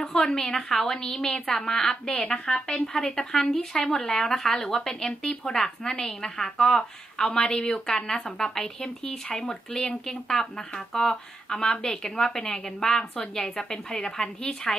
ทุกคนเมย์นะคะ วันนี้เมย์จะมาอัปเดตนะคะ เป็นผลิตภัณฑ์ที่ใช้หมดแล้วนะคะ หรือว่าเป็น empty products นั่นเองนะคะ ก็เอามารีวิวกันนะสำหรับไอเทมที่ใช้หมดเกลี้ยงเกลี้ยงตับนะคะ ก็เอามาอัปเดตกันว่าเป็นยังไงกันบ้าง ส่วนใหญ่จะเป็นผลิตภัณฑ์ที่ใช้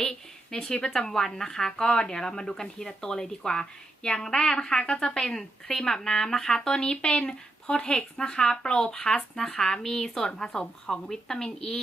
ในชีวิตประจำวันนะคะ ก็เดี๋ยวเรามาดูกันทีละตัวเลยดีกว่า อย่างแรกนะคะก็จะเป็นครีมอาบน้ำนะคะ ตัวนี้เป็น Protex นะคะ Pro Plus นะคะ มีส่วนผสมของวิตามินอ e, ี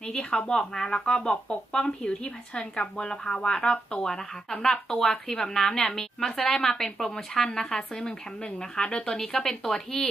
นี่ที่เขาบอกนะ แล้วก็บอกปกป้องผิวที่เผชิญกับมลภาวะรอบตัวนะคะสำหรับตัวครีมแบบน้ำเนี่ยมักจะได้มาเป็นโปรโมชั่นนะคะ ซื้อ1แถม1นะคะ โดยตัวนี้ก็เป็นตัวที่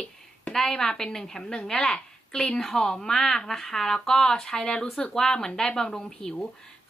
ได้มาเป็น1แถม1เนี่ยแหละ กลิ่นหอมมากนะคะ แล้วก็ใช้แล้วรู้สึกว่าเหมือนได้บำรุงผิว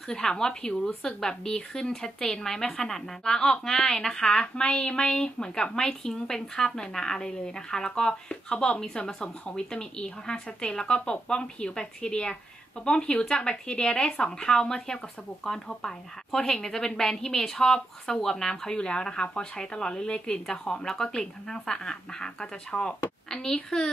คือถามว่าผิวรู้สึกแบบดีขึ้นชัดเจนไหมไม่ขนาดนั้น ล้างออกง่ายนะคะ ไม่ไม่เหมือนกับไม่ทิ้งเป็นคราบเนื้อหนาอะไรเลยนะคะ แล้วก็เขาบอกมีส่วนผสมของวิตามินอ e ีค่อนข้างชัดเจน แล้วก็ปกป้องผิวแบคทีเรีย ปกป้องผิวจากแบคทีเรียได้ 2 เท่าเมื่อเทียบกับสบู่ก้อนทั่วไปนะคะโพเทคเนี่ยจะเป็นแบรนด์ที่เมย์ชอบสบู่อาบน้ำเขาอยู่แล้วนะคะ พอใช้ตลอดเรื่อยๆกลิ่นจะหอมแล้วก็กลิ่นค่อนข้างสะอาดนะคะ ก็จะชอบ อันนี้คือ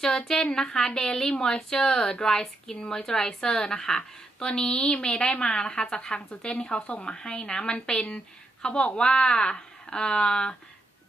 เจอเจนนะคะ Daily Moisture Dry Skin Moisturizer นะคะ ตัวนี้เมย์ได้มานะคะจากทางเจอเจนที่เขาส่งมาให้นะ มันเป็นเขาบอกว่าเอ่อ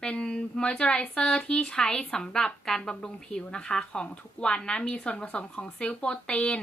เป็นมอยเจอไรเซอร์ที่ใช้สำหรับการบำรุงผิวนะคะของทุกวันนะ มีส่วนผสมของซิลโปรตีน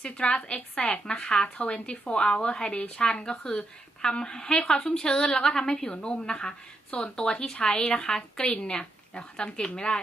ซิตรัสเอ็กแซกนะคะ 24 hour hydration ก็คือทำให้ความชุ่มชื้นแล้วก็ทำให้ผิวนุ่มนะคะ ส่วนตัวที่ใช้นะคะ กลิ่นเนี่ยเดี๋ยวจำกลิ่นไม่ได้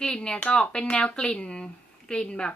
กลิ่นเนี่ยจะออกเป็นแนวกลิ่น กลิ่นแบบ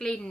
กลิ่น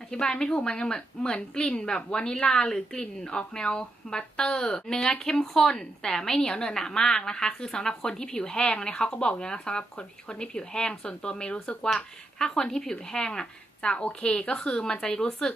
อธิบายไม่ถูกมันเหมือนเหมือนกลิ่นแบบวานิลาหรือกลิ่นออกแนวบัตเตอร์ เนื้อเข้มข้น แต่ไม่เหนียวเนื้อหนามากนะคะ คือสำหรับคนที่ผิวแห้งเนี่ยเขาก็บอกอย่างนะสำหรับคนคนที่ผิวแห้งส่วนตัวเมย์รู้สึกว่า ถ้าคนที่ผิวแห้งอะ จะโอเคก็คือมันจะรู้สึก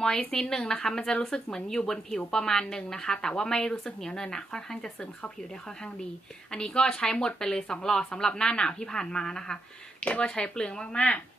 มอยส์นิดนึงนะคะ มันจะรู้สึกเหมือนอยู่บนผิวประมาณหนึ่งนะคะ แต่ว่าไม่รู้สึกเหนียวเนินหนาค่อนข้างจะซึมเข้าผิวได้ค่อนข้างดี อันนี้ก็ใช้หมดไปเลย2หลอดสำหรับหน้าหนาวที่ผ่านมานะคะเรียกว่าใช้เปลืองมากๆ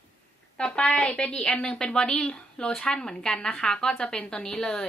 ต่อไปเป็นอีกอันนึงเป็นบอดี้โลชั่นเหมือนกันนะคะ ก็จะเป็นตัวนี้เลย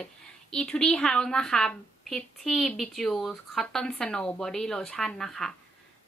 e t u d y House นะคะ Pitty Bejeweled Cotton Snow Body Lotion นะคะ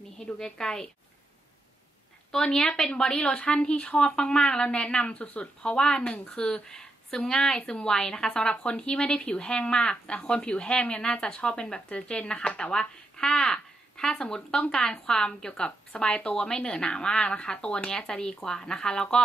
นี่ให้ดูใกล้ๆ ตัวนี้เป็นบอดี้โลชั่นที่ชอบมากๆ แล้วแนะนำสุดๆ เพราะว่าหนึ่งคือซึมง่ายซึมไวนะคะสำหรับคนที่ไม่ได้ผิวแห้งมาก คนผิวแห้งเนี่ยน่าจะชอบเป็นแบบเจอเจนนะคะ แต่ว่าถ้า ถ้าสมมติต้องการความเกี่ยวกับสบายตัวไม่เหนื่อยหนามากนะคะ ตัวนี้จะดีกว่านะคะ แล้วก็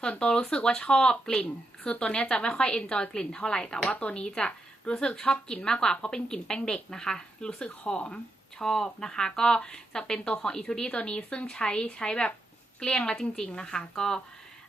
ส่วนตัวรู้สึกว่าชอบกลิ่น คือตัวนี้จะไม่ค่อยเอนจอยกลิ่นเท่าไหร่ แต่ว่าตัวนี้จะรู้สึกชอบกลิ่นมากกว่าเพราะเป็นกลิ่นแป้งเด็กนะคะ รู้สึกหอมชอบนะคะ ก็จะเป็นตัวของ e t u d y ตัวนี้ซึ่งใช้ใช้แบบเกลี้ยงแล้วจริง ๆนะคะ ก็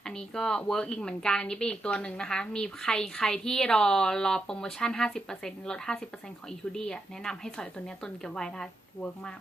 อันนี้ก็เวิร์กอีกเหมือนกัน อันนี้เป็นอีกตัวหนึ่งนะคะ มีใครใครที่รอรอโปรโมชั่น 50%ลด 50%ของ e t u d y อะแนะนำให้สอยตัวนี้ตุนเก็บไว้นะคะเวิร์กมาก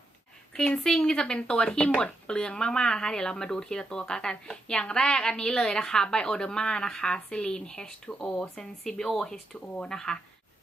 คลีนซิ่งนี่จะเป็นตัวที่หมดเปลืองมากๆนะคะ เดี๋ยวเรามาดูทีละตัวกันอย่างแรกอันนี้เลยนะคะ Bioderma นะคะ s e l e n H2O Sensibio H2O นะคะ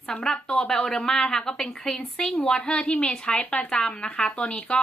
สำหรับตัว Bioderma นะคะก็เป็น cleansing water ที่เมย์ใช้ประจำนะคะ ตัวนี้ก็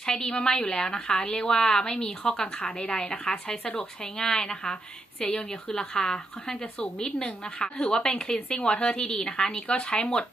ใช้ดีมากๆอยู่แล้วนะคะ เรียกว่าไม่มีข้อกังขาใด ๆนะคะ ใช้สะดวกใช้ง่ายนะคะ เสียอย่างเดียวคือราคาค่อนข้างจะสูงนิดนึงนะคะ ถือว่าเป็น cleansing water ที่ดีนะคะนี้ก็ใช้หมด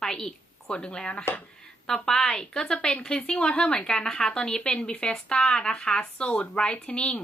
ไปอีกขวดหนึ่งแล้วนะคะต่อไปก็จะเป็น cleansing water เหมือนกันนะคะ ตัวนี้เป็น Bifesta นะคะ สูตร brightening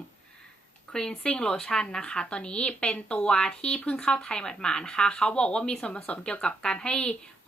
cleansing lotion นะคะ ตัวนี้เป็นตัวที่เพิ่งเข้าไทยหมาดๆนะคะ เขาบอกว่ามีส่วนผสมเกี่ยวกับการให้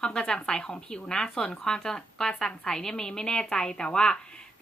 ความกระจ่างใสของผิวนะ ส่วนความกระจ่างใสเนี่ยเมย์ไม่แน่ใจแต่ว่า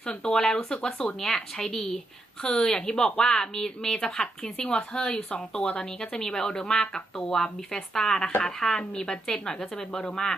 ส่วนตัวแล้วรู้สึกว่าสูตรนี้ใช้ดี คืออย่างที่บอกว่ามีเมย์จะผัด cleansing water อยู่ 2 ตัวตอนนี้ก็จะมี Bioderma กับตัว Bifesta นะคะ ถ้ามีบัตเจ็ตหน่อยก็จะเป็น Bioderma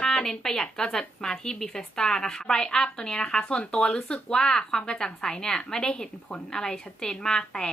ถ้าเน้นประหยัดก็จะมาที่ Bifesta นะคะ Bright Up ตัวนี้นะคะ ส่วนตัวรู้สึกว่าความกระจ่างใสเนี่ย ไม่ได้เห็นผลอะไรชัดเจนมากแต่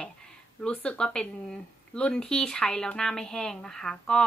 รู้สึกว่าเป็น รุ่นที่ใช้แล้วหน้าไม่แห้งนะคะ ก็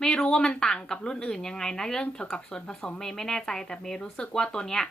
ไม่รู้ว่ามันต่างกับรุ่นอื่นยังไงนะเรื่องเกี่ยวกับส่วนผสมเมย์ไม่แน่ใจ แต่เมย์รู้สึกว่าตัวเนี้ย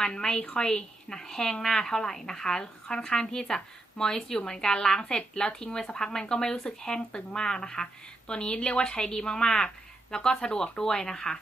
มันไม่ค่อยนะแห้งหน้าเท่าไหร่นะคะ ค่อนข้างที่จะมอยส์อยู่เหมือนกันล้างเสร็จ แล้วทิ้งไว้สักพักมันก็ไม่รู้สึกแห้งตึงมากนะคะ ตัวนี้เรียกว่าใช้ดีมากๆ แล้วก็สะดวกด้วยนะคะ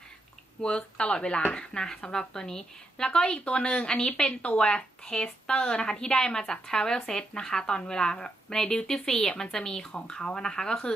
เวิร์กตลอดเวลานะสำหรับตัวนี้ แล้วก็อีกตัวหนึ่งอันนี้เป็นตัวเทสเตอร์นะคะ ที่ได้มาจาก Travel Set นะคะ ตอนเวลาใน Duty Free มันจะมีของเขานะคะ ก็คือ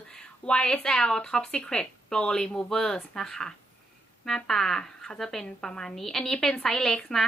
YSL Top Secret Pro Removers นะคะ หน้าตาเขาจะเป็นประมาณนี้ อันนี้เป็นไซส์เล็กนะ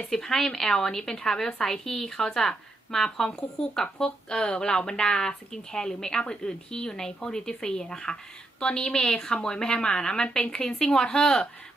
75 ml อันนี้เป็น Travel Size ที่เขาจะ มาพร้อมคู่ๆกับพวกเออเหล่าบรรดาสกินแคร์หรือเมคอัพอื่นๆ ที่อยู่ในพวกดิจิฟรีนะคะ ตัวนี้เมย์ขโมยไม่ให้มานะ มันเป็น cleansing water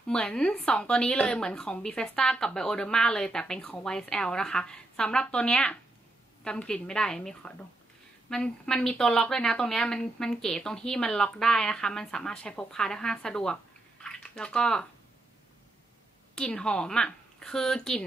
เหมือน 2 ตัวนี้เลยเหมือนของ b ีเฟสตากับ Bioderma เลยแต่เป็นของ YSL นะคะสำหรับตัวเนี้ยจำกลิ่นไม่ได้มีขอดูมันมันมีตัวล็อกด้วยนะ ตรงเนี้ยมันมันเก๋ตรงที่มันล็อกได้นะคะ มันสามารถใช้พกพาได้ค่อนข้างสะดวก แล้วก็กลิ่นหอมอะ่ะคือกลิ่น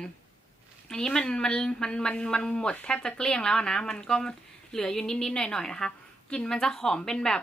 อันนี้มันมันมันมันมันหมดแทบจะเกลี้ยงแล้วนะ มันก็เหลืออยู่นิดๆหน่อยๆนะคะกลิ่นมันจะหอมเป็นแบบ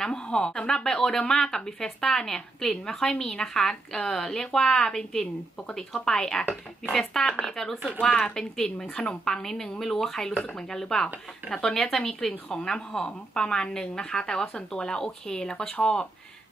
น้ำหอมสำหรับไบโอเดอร์มากับบิเฟสตาเนี่ย กลิ่นไม่ค่อยมีนะคะเออเรียกว่าเป็นกลิ่นปกติทั่วไปอะบิเฟสตาเมย์จะรู้สึกว่าเป็นกลิ่นเหมือนขนมปังนิดนึง ไม่รู้ว่าใครรู้สึกเหมือนกันหรือเปล่า แต่ตัวนี้จะมีกลิ่นของน้ำหอมประมาณหนึ่งนะคะ แต่ว่าส่วนตัวแล้วโอเคแล้วก็ชอบ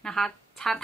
นะคะ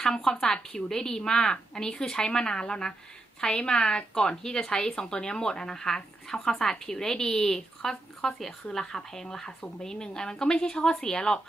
ทำความสะอาดผิวได้ดีมาก อันนี้คือใช้มานานแล้วนะ ใช้มาก่อนที่จะใช้สองตัวนี้หมดอะนะคะทำความสะอาดผิวได้ดี ข้อข้อเสียคือราคาแพงราคาสูงไปนิดนึงอันมันก็ไม่ใช่ข้อเสียหรอก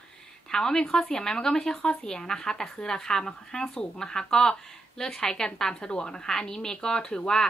ถามว่าเป็นข้อเสียไหมมันก็ไม่ใช่ข้อเสียนะคะ แต่คือราคามันค่อนข้างสูงนะคะ ก็เลือกใช้กันตามสะดวกนะคะ อันนี้เมย์ก็ถือว่า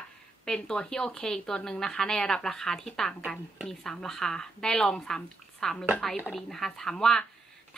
เป็นตัวที่โอเคอีกตัวหนึ่งนะคะ ในระดับราคาที่ต่างกันมี 3 ราคา ได้ลอง3 3ไซส์พอดีนะคะ ถามว่า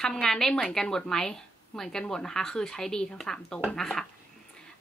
ทำงานได้เหมือนกันหมดไหม เหมือนกันหมดนะคะ คือใช้ดีทั้ง 3 ตัวนะคะ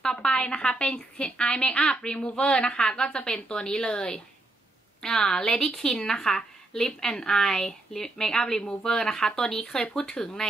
ต่อไปนะคะเป็น eye makeup remover นะคะ ก็จะเป็นตัวนี้เลยอ่า lady kin นะคะ lip and eye makeup remover นะคะ ตัวนี้เคยพูดถึงใน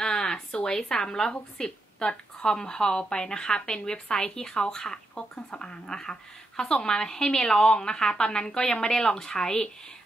อ่าสวย 360 com hall ไปนะคะ เป็นเว็บไซต์ที่เขาขายพวกเครื่องสำอางนะคะ เขาส่งมาให้เมย์ลองนะคะ ตอนนั้นก็ยังไม่ได้ลองใช้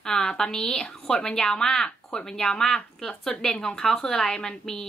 อ่าตอนนี้ขวดมันยาวมาก ขวดมันยาวมากสุดเด่นของเขาคืออะไร มันมี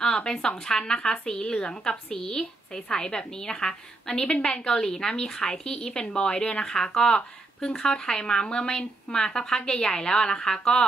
เอ่อเป็นสองชั้นนะคะ สีเหลืองกับสีใสๆแบบนี้นะคะ อันนี้เป็นแบรนด์เกาหลีนะ มีขายที่ e v e n Boy ด้วยนะคะ ก็เพิ่งเข้าไทยมาเมื่อไม่มาสักพักใหญ่ ๆ แล้วนะคะ ก็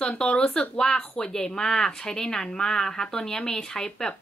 ส่วนตัวรู้สึกว่าขวดใหญ่มากใช้ได้นานมากนะคะ ตัวนี้เมย์ใช้แบบ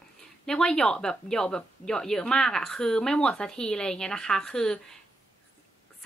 เรียกว่าเหยาะแบบเหยาะแบบเหยาะเยอะมากอะ่ะ คือไม่หมดสักทีอะไรอย่างเงี้ยนะคะ คือ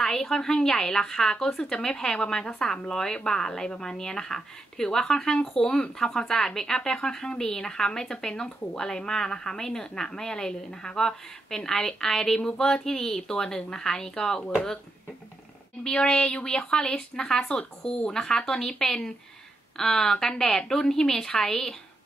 ไซส์ค่อนข้างใหญ่ราคาก็รู้สึกจะไม่แพงประมาณสักสามร้อยบาทอะไรประมาณนี้นะคะ ถือว่าค่อนข้างคุ้มทำความสะอาดเบคอัพได้ค่อนข้างดีนะคะ ไม่จำเป็นต้องถูอะไรมากนะคะ ไม่เหนอะหนะไม่อะไรเลยนะคะ ก็เป็น eye eye remover ที่ดีตัวหนึ่งนะคะ นี่ก็เวิร์กเป็น Biore UV Aqualish นะคะสูตรคูนะคะ ตัวนี้เป็นกันแดดรุ่นที่เมย์ใช้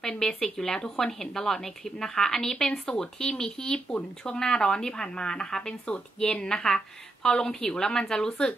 เป็นเบสิกอยู่แล้วทุกคนเห็นตลอดในคลิปนะคะ อันนี้เป็นสูตรที่มีที่ญี่ปุ่นช่วงหน้าร้อนที่ผ่านมานะคะ เป็นสูตรเย็นนะคะ พอลงผิวแล้วมันจะรู้สึก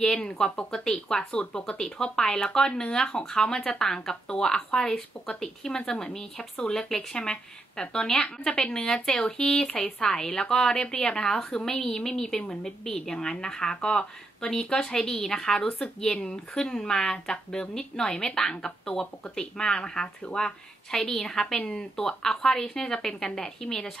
เย็นกว่าปกติกว่าสูตรปกติทั่วไป แล้วก็เนื้อของเขามันจะต่างกับตัว Aqua Rich ปกติที่มันจะเหมือนมีแคปซูลเล็กๆ ใช่ไหมแต่ตัวเนี้ยมันจะเป็นเนื้อเจลที่ใสๆแล้วก็เรียบๆนะคะก็คือไม่มีไม่มีเป็นเหมือนเม็ดบีดอย่างนั้นนะคะ ก็ตัวนี้ก็ใช้ดีนะคะ รู้สึกเย็นขึ้นมาจากเดิมนิดหน่อยไม่ต่างกับตัวปกติมากนะคะ ถือว่าใช้ดีนะคะ เป็นตัว Aqua Rich เนี่ยจะเป็นกันแดดที่เมย์จะใ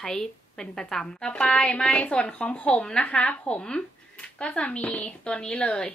ช้เป็นประจำต่อไปมาในส่วนของผมนะคะ ผม ก็จะมีตัวนี้เลย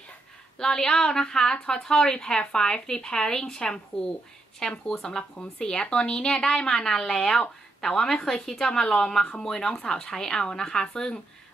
L'Oreal นะคะ Total Repair 5 Repairing Shampoo แชมพูสำหรับผมเสียตัวนี้เนี่ยได้มานานแล้ว แต่ว่าไม่เคยคิดจะมาลองมาขโมยน้องสาวใช้เอานะคะ ซึ่ง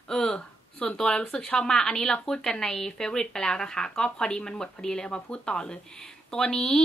เออ ส่วนตัวเรารู้สึกชอบมาก อันนี้เราพูดกันใน Favorite ไปแล้วนะคะ ก็พอดีมันหมดพอดีเลยมาพูดต่อเลย ตัวนี้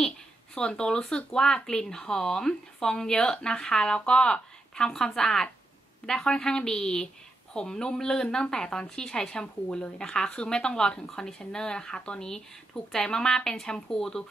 ส่วนตัวรู้สึกว่ากลิ่นหอม ฟองเยอะนะคะ แล้วก็ทำความสะอาดได้ค่อนข้างดี ผมนุ่มลื่นตั้งแต่ตอนที่ใช้แชมพูเลยนะคะ คือไม่ต้องรอถึงคอนดิชเนอร์นะคะ ตัวนี้ถูกใจมากๆเป็นแชมพูตัว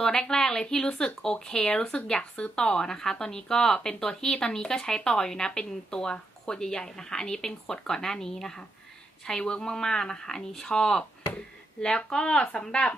ตัวแรก ๆ เลยที่รู้สึกโอเค รู้สึกอยากซื้อต่อนะคะ ตัวนี้ก็เป็นตัวที่ตอนนี้ก็ใช้ต่ออยู่นะ เป็นตัวขวดใหญ่ๆนะคะ อันนี้เป็นขวดก่อนหน้านี้นะคะ ใช้เวิร์กมากๆนะคะ อันนี้ชอบ แล้วก็สำหรับ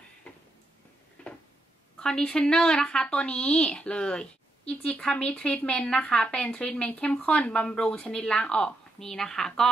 คอนดิชเนอร์นะคะ ตัวนี้เลยอิจิคามิทรีทเมนต์นะคะ เป็นทรีทเมนต์เข้มข้นบำรุงชนิดล้างออก นี่นะคะ ก็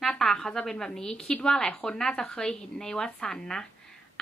หน้าตาเขาจะเป็นแบบนี้คิดว่าหลายคนน่าจะเคยเห็นในวัดสันนะ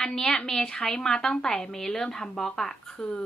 อันเนี้ยเมย์ใช้มาตั้งแต่เมย์เริ่มทำบล็อกอะคือ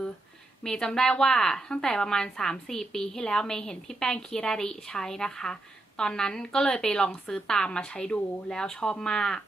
เมย์จำได้ว่าตั้งแต่ประมาณ 3-4 ปีที่แล้วเมย์เห็นพี่แป้งคีราริใช้นะคะ ตอนนั้นก็เลยไปลองซื้อตามมาใช้ดูแล้วชอบมาก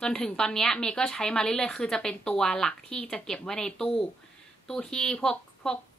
จนถึงตอนนี้เมย์ก็ใช้มาเรื่อยๆ คือจะเป็นตัวหลักที่จะเก็บไว้ในตู้ ตู้ที่พวก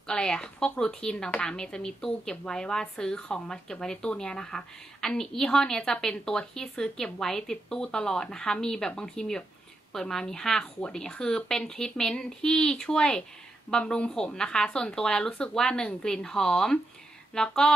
อะไรอะพวกรูทีนต่างๆ เมย์จะมีตู้เก็บไว้ว่าซื้อของมาเก็บไว้ในตู้เนี้ยนะคะ อันนี้ยี่ห้อนี้จะเป็นตัวที่ซื้อเก็บไว้ติดตู้ตลอดนะคะ มีแบบบางทีมีแบบเปิดมามีห้าขวดอย่างเงี้ยคือเป็นทรีทเมนต์ที่ช่วยบำรุงผมนะคะ ส่วนตัวแล้วรู้สึกว่าหนึ่งกลิ่นหอม แล้วก็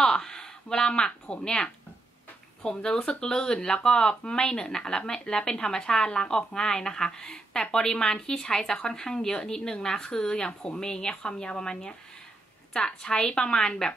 เวลาหมักผมเนี่ย ผมจะรู้สึกลื่นแล้วก็ไม่เหนอะหนะและไม่และเป็นธรรมชาติล้างออกง่ายนะคะ แต่ปริมาณที่ใช้จะค่อนข้างเยอะนิดนึงนะ คืออย่างผมเองเนี่ยความยาวประมาณเนี้ย จะใช้ประมาณแบบ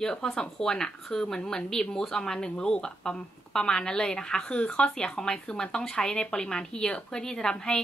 เยอะพอสมควรอะคือเหมือนเหมือนบีบมูสออกมาหนึ่งลูกอะประประมาณนั้นเลยนะคะ คือข้อเสียของมันคือมันต้องใช้ในปริมาณที่เยอะเพื่อที่จะทำให้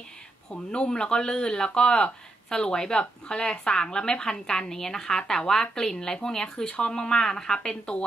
ผมนุ่มแล้วก็ลื่นแล้วก็สลวยแบบเขาเรียกสางแล้วไม่พันกันอย่างเงี้ยนะคะ แต่ว่ากลิ่นอะไรพวกนี้คือชอบมากๆนะคะ เป็นตัว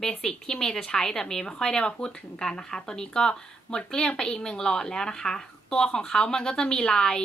เบสิกที่เมย์จะใช้แต่เมย์ไม่ค่อยได้มาพูดถึงกันนะคะ ตัวนี้ก็หมดเกลี้ยงไปอีกหนึ่งหลอดแล้วนะคะ ตัวของเขามันก็จะมีลาย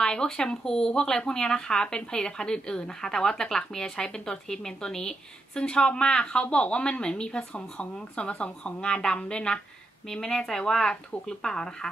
ลายพวกแชมพูพวกอะไรพวกนี้นะคะ เป็นผลิตภัณฑ์อื่นๆนะคะ แต่ว่าหลักๆเมย์จะใช้เป็นตัวทรีทเมนต์ตัวนี้ ซึ่งชอบมากเขาบอกว่ามันเหมือนมีผสมของส่วนผสมของงาดำด้วยนะเมย์ไม่แน่ใจว่าถูกหรือเปล่านะคะ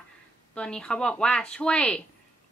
ตัวนี้เขาบอกว่าช่วย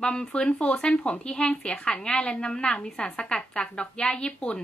บำฟื้นฟูเส้นผมที่แห้งเสียขาดง่ายและน้ำหนักมีสารสกัดจากดอกหญ้าญี่ปุ่น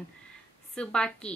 ซูบากิ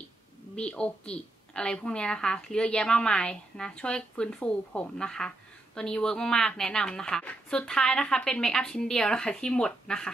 บิโอกิอะไรพวกนี้นะคะเยอะแยะมากมายนะช่วยฟื้นฟูผมนะคะ ตัวนี้เวิร์กมากๆ แนะนำนะคะ สุดท้ายนะคะเป็นเมคอัพชิ้นเดียวนะคะที่หมดนะคะ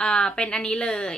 อ่าเป็นอันนี้เลย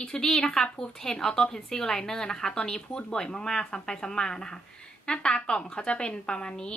e t u d y นะคะ Proof 10 Auto Pencil Liner นะคะ ตัวนี้พูดบ่อยมากๆ ซ้ำไปซ้ำมานะคะ หน้าตากล่องเขาจะเป็นประมาณนี้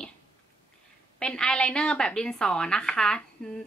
เป็นอายไลเนอร์แบบดินสอนะคะ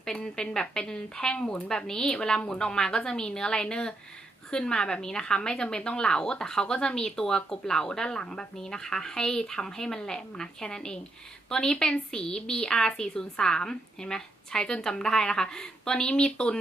เป็นเป็นแบบเป็นแท่งหมุนแบบนี้ เวลาหมุนออกมาก็จะมีเนื้อไลเนอร์ ขึ้นมาแบบนี้นะคะ ไม่จำเป็นต้องเหลา แต่เขาก็จะมีตัวกบเหลาด้านหลังแบบนี้นะคะ ให้ทำให้มันแหลมนะแค่นั้นเอง ตัวนี้เป็นสี BR 403เห็นไหมใช้จนจำได้นะคะ ตัวนี้มีตุน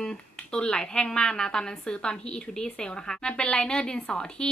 ตุนหลายแท่งมากนะ ตอนนั้นซื้อตอนที่ e 2 d sale นะคะ มันเป็นไลเนอร์ดินสอที่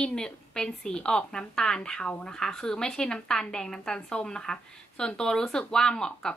เป็นสีออกน้ำตาลเทานะคะ คือไม่ใช่น้ำตาลแดงน้ำตาลส้มนะคะ ส่วนตัวรู้สึกว่าเหมาะกับ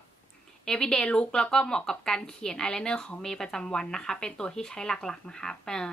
everyday look แล้วก็เหมาะกับการเขียนอายไลเนอร์ของเมย์ประจำวันนะคะ เป็นตัวที่ใช้หลักๆนะคะ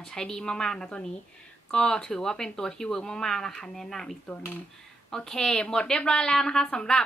ใช้ดีมากๆนะตัวนี้ ก็ถือว่าเป็นตัวที่เวิร์กมากๆนะคะ แนะนำอีกตัวหนึ่งโอเค หมดเรียบร้อยแล้วนะคะสำหรับ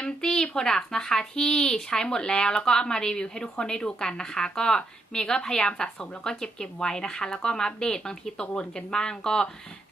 empty product นะคะที่ใช้หมดแล้วแล้วก็เอามารีวิวให้ทุกคนได้ดูกันนะคะ ก็เมย์ก็พยายามสะสมแล้วก็เก็บเก็บไว้นะคะ แล้วก็มาอัปเดตบางทีตกหล่นกันบ้าง ก็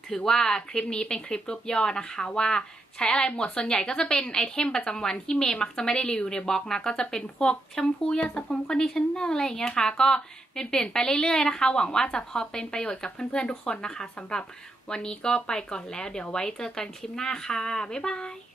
ถือว่าคลิปนี้เป็นคลิปรวบย่อนะคะ ว่าใช้อะไรหมดส่วนใหญ่ก็จะเป็นไอเทมประจำวันที่เมย์มักจะไม่ได้รีวิวในบล็อกนะก็จะเป็นพวกแชมพูยาสระผมคอนดิชเนอร์อะไรอย่างเงี้ยนะคะก็เป็นเปลี่ยนไปเรื่อยๆนะคะ หวังว่าจะพอเป็นประโยชน์กับเพื่อนๆทุกคนนะคะสำหรับวันนี้ก็ไปก่อนแล้ว เดี๋ยวไว้เจอกันคลิปหน้าค่ะบ๊ายบาย